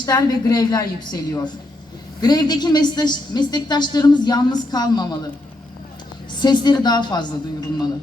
işler ve grevler yükseliyor. Grevdeki meslek- meslektaşlarımız yalnız kalmamalı. Sesleri daha fazla duyurulmalı.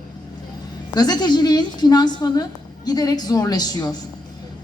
Gazeteciliğin finansmanı giderek zorlaşıyor.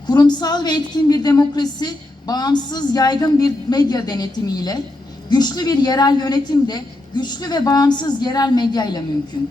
Kurumsal ve etkin bir demokrasi, bağımsız yaygın bir medya denetimiyle, güçlü bir yerel yönetim de güçlü ve bağımsız yerel medya ile mümkün.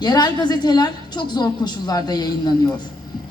Yerel gazeteler çok zor koşullarda yayınlanıyor.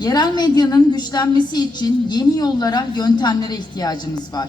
Yerel medyanın güçlenmesi için yeni yollara, yöntemlere ihtiyacımız var.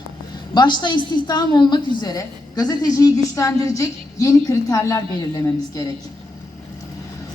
Başta istihdam olmak üzere gazeteciyi güçlendirecek yeni kriterler belirlememiz gerek.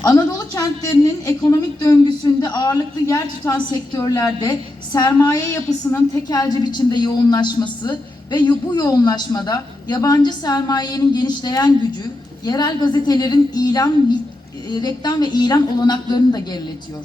Anadolu kentlerinin ekonomik döngüsünde ağırlıklı yer tutan sektörlerde sermaye yapısının tekelci biçimde yoğunlaşması ve bu yoğunlaşmada yabancı sermayenin genişleyen gücü yerel gazetelerin ilan, e, reklam ve ilan olanaklarını da geriletiyor.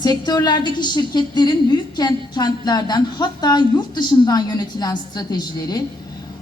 Sektörlerdeki şirketlerin büyük kent, kentlerden hatta yurt dışından yönetilen stratejileri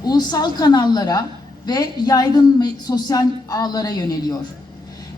ulusal kanallara ve yaygın sosyal ağlara yöneliyor.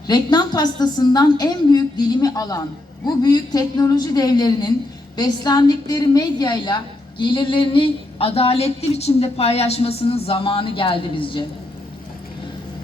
Reklam pastasından en büyük dilimi alan bu büyük teknoloji devlerinin beslendikleri medyayla gelirlerini adaletli biçimde paylaşmasının zamanı geldi bizce.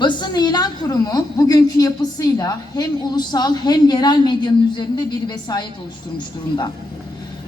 Basın İlan Kurumu bugünkü yapısıyla hem ulusal hem yerel medyanın üzerinde bir vesayet oluşturmuş durumda.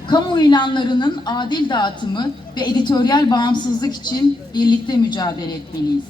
Kamu ilanlarının adil dağıtımı ve editoryal bağımsızlık için birlikte mücadele etmeliyiz.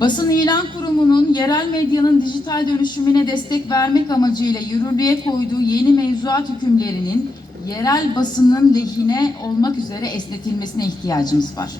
Basın İlan Kurumu'nun yerel medyanın dijital dönüşümüne destek vermek amacıyla yürürlüğe koyduğu yeni mevzuat hükümlerinin yerel basının lehine olmak üzere esnetilmesine ihtiyacımız var.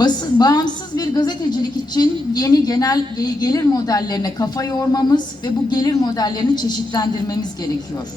Basın, bağımsız bir gazetecilik için yeni genel ge- gelir modellerine kafa yormamız ve bu gelir modellerini çeşitlendirmemiz gerekiyor.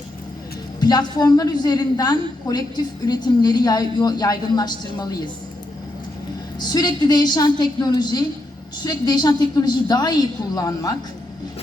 Platformlar üzerinden kolektif üretimleri yaygınlaştırmalıyız. Sürekli değişen teknoloji, sürekli değişen teknolojiyi daha iyi kullanmak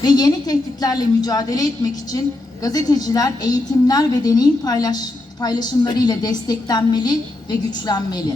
ve yeni tehditlerle mücadele etmek için gazeteciler eğitimler ve deneyim paylaş, paylaşımları desteklenmeli ve güçlenmeli.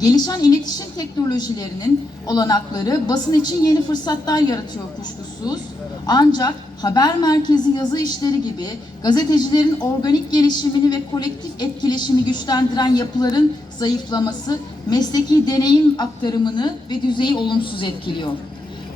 Gelişen iletişim teknolojilerinin olanakları basın için yeni fırsatlar yaratıyor kuşkusuz. Ancak haber merkezi yazı işleri gibi gazetecilerin organik gelişimini ve kolektif etkileşimi güçlendiren yapıların zayıflaması mesleki deneyim aktarımını ve düzeyi olumsuz etkiliyor.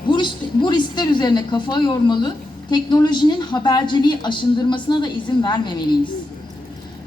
Bu, risk- bu riskler üzerine kafa yormalı, teknolojinin haberciliği aşındırmasına da izin vermemeliyiz.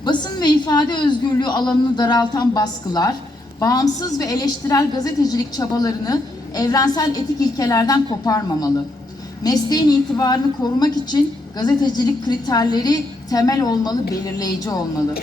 Basın ve ifade özgürlüğü alanını daraltan baskılar, bağımsız ve eleştirel gazetecilik çabalarını evrensel etik ilkelerden koparmamalı. Mesleğin itibarını korumak için gazetecilik kriterleri temel olmalı, belirleyici olmalı.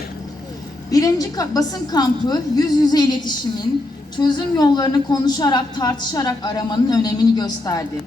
Birinci basın kampı yüz yüze iletişimin çözüm yollarını konuşarak, tartışarak aramanın önemini gösterdi.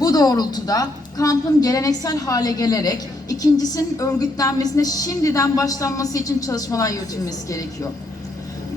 Bu doğrultuda kampın geleneksel hale gelerek ikincisinin örgütlenmesine şimdiden başlanması için çalışmalar yürütülmesi gerekiyor.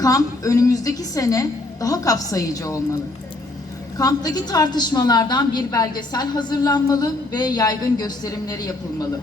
Kamp önümüzdeki sene daha kapsayıcı olmalı. Kamptaki tartışmalardan bir belgesel hazırlanmalı ve yaygın gösterimleri yapılmalı.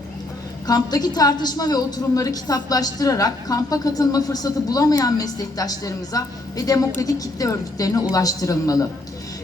Kamptaki tartışma ve oturumları kitaplaştırarak kampa katılma fırsatı bulamayan meslektaşlarımıza ve demokratik kitle örgütlerine ulaştırılmalı.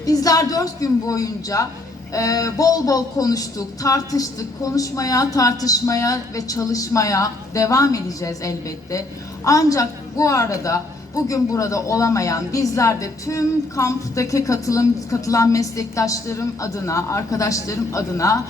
Bizler dört gün boyunca e, bol bol konuştuk, tartıştık, konuşmaya, tartışmaya ve çalışmaya devam edeceğiz elbette. Ancak bu arada bugün burada olamayan bizler de tüm kamptaki katılım katılan meslektaşlarım adına, arkadaşlarım adına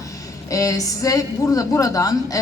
e, size burada buradan e,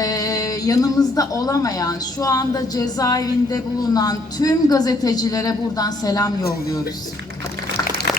yanımızda olamayan, şu anda cezaevinde bulunan tüm gazetecilere buradan selam yolluyoruz.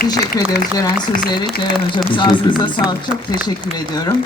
Teşekkür ediyoruz Ceren Sözleri. Ceren hocamız ağzınıza sağlık. Çok teşekkür ediyorum.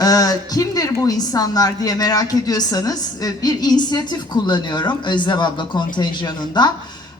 Ee, kimdir bu insanlar diye merak ediyorsanız e, bir inisiyatif kullanıyorum Özlem abla kontenjanında.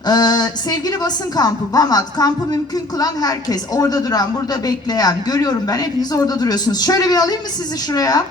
Ee, sevgili basın kampı, BAMAT, kampı mümkün kılan herkes, orada duran, burada bekleyen, görüyorum ben hepiniz orada duruyorsunuz. Şöyle bir alayım mı sizi şuraya?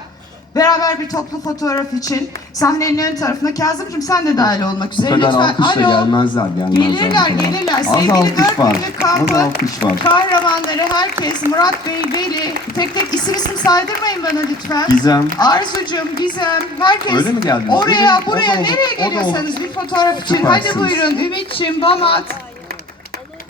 Beraber bir toplu fotoğraf için sahnenin ön tarafına. Kazımcığım sen de dahil olmak Bu üzere. kadar alkışla Alo. gelmezler, gelmezler. Gelirler, bu kadar. gelirler. Az Sevgili alkış dört var. günlük kampı, Az alkış var. kahramanları herkes, Murat Bey, Veli, tek tek isim isim saydırmayın bana lütfen. Gizem. Arzucuğum, Gizem, herkes. Öyle mi geldiniz? Oraya, Gelin, o buraya, da olur, nereye o da olur. geliyorsanız bir fotoğraf için. Hadi Süpersiniz. buyurun, Ümit'ciğim, Bamat.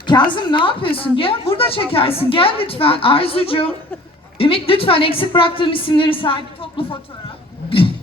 Kazım ne yapıyorsun? Gel, burada çekersin. Gel lütfen, Arzucuğum. Ümit lütfen eksik bıraktığım isimleri say. Toplu fotoğraf.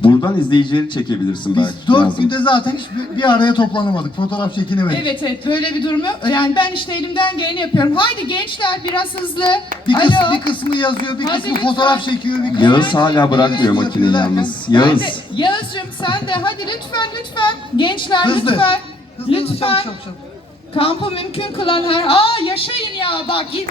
Buradan izleyicileri çekebilirsin belki. Biz dört günde zaten hiç bir, bir araya toplanamadık. Fotoğraf çekinemedik. Evet evet böyle bir durum yok. Yani ben işte elimden geleni yapıyorum. Haydi gençler biraz hızlı. Bir, kıs, Alo. bir kısmı yazıyor, bir Hadi kısmı lütfen. fotoğraf çekiyor, bir kısmı... Yağız hala bırakmıyor makineyi yalnız. Yağız. de, Yağız'cığım sen de hadi lütfen lütfen. Gençler Hızlı. lütfen. Hızlı, hızlı, lütfen. çabuk, çabuk, çabuk. Kampı mümkün kılan her... Aa yaşayın ya bak il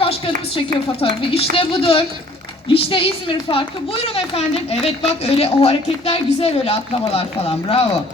başkanımız çekiyor fotoğrafı. İşte budur. İşte İzmir farkı. Buyurun efendim. Evet bak öyle o hareketler güzel öyle atlamalar falan. Bravo.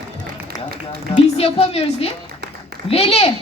Biz yapamıyoruz diye. Veli.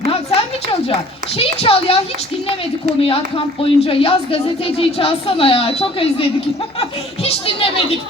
Ne, sen mi çalacaksın? Şeyi çal ya hiç dinlemedik onu ya kamp boyunca. Yaz gazeteciyi çalsana ya. Çok özledik. hiç dinlemedik.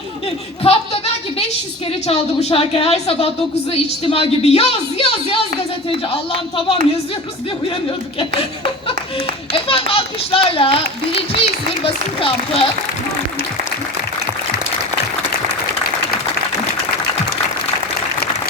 Kampta belki 500 kere çaldı bu şarkı. Her sabah 9'da içtima gibi. Yaz yaz yaz gazeteci. Allah'ım tamam yazıyoruz diye uyanıyorduk ya. Efendim alkışlarla kampı.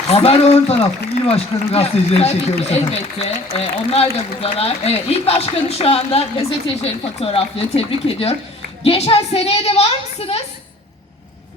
Haber ön tarafta. İl başkanı gazetecileri Tabii ki, efendim. elbette. Ee, onlar da buradalar. Evet, il başkanı şu anda gazetecileri fotoğraflıyor. Tebrik ediyor. Gençler seneye de var mısınız?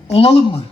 Olalım mı?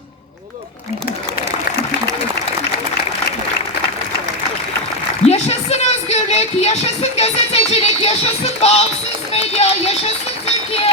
Yaşasın özgürlük, yaşasın gazetecilik, yaşasın bağımsız medya, yaşasın Türkiye,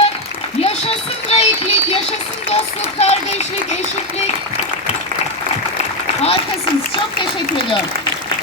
yaşasın laiklik, yaşasın dostluk, kardeşlik, eşitlik. Harikasınız. Çok teşekkür ediyorum.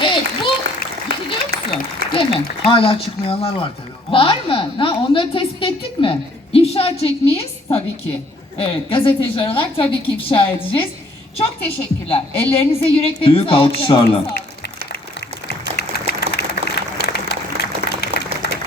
Evet, bu biliyor musun? Değil mi? Hala çıkmayanlar var tabii. Var mı? Ha, onları tespit ettik mi? İfşa edecek miyiz? Tabii ki. Evet, gazeteciler olarak tabii ki ifşa edeceğiz. Çok teşekkürler. Ellerinize, yüreklerinize Büyük alkışlarla.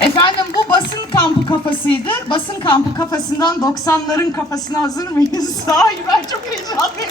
Efendim bu basın kampı kafasıydı. Basın kampı kafasından 90'ların kafasına hazır mıyız? Ay ben çok heyecanlıyım.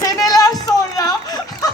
Seneler sonra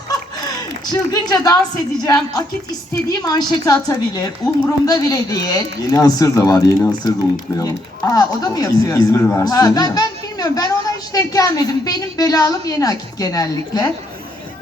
çılgınca dans edeceğim. Akit istediği manşeti atabilir. Umurumda bile değil. Yeni asır da var. Yeni asır da unutmayalım. Aa o da mı O İz- yapıyor? İzmir versiyonu Ha, ben, ya. ben bilmiyorum. Ben ona hiç denk gelmedim. Benim belalım yeni akit genellikle.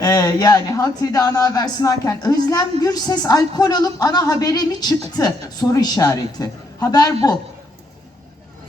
Ee, yani Halk TV'de ana haber sunarken Özlem Gürses alkol alıp ana habere mi çıktı? Soru işareti. Haber bu.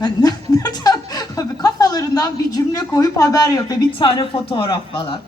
Nereden kafalarından bir cümle koyup haber yapıyor. Bir tane fotoğraf falan.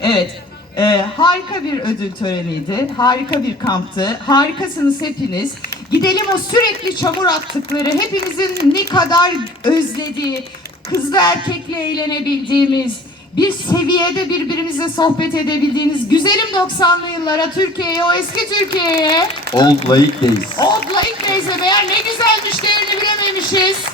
Evet. e, harika bir ödül töreniydi. Harika bir kamptı. Harikasınız hepiniz. Gidelim o sürekli çamur attıkları, hepimizin ne kadar özlediği, kızlı erkekle eğlenebildiğimiz, bir seviyede birbirimizle sohbet edebildiğiniz güzelim 90'lı yıllara, Türkiye'ye, o eski Türkiye'ye. Old Lake Days. Old Lake Days'e meğer ne güzelmiş değerini bilememişiz.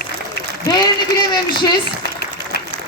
Değerini bilememişiz.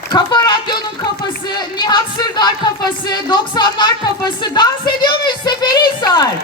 Kafa Radyo'nun kafası, Nihat Sırdar kafası, 90'lar kafası. Dans ediyor muyuz Seferihisar?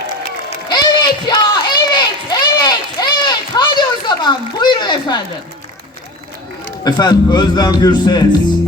Evet ya, evet, evet, evet. Hadi o zaman. Buyurun efendim. Efendim Özlem Gürses.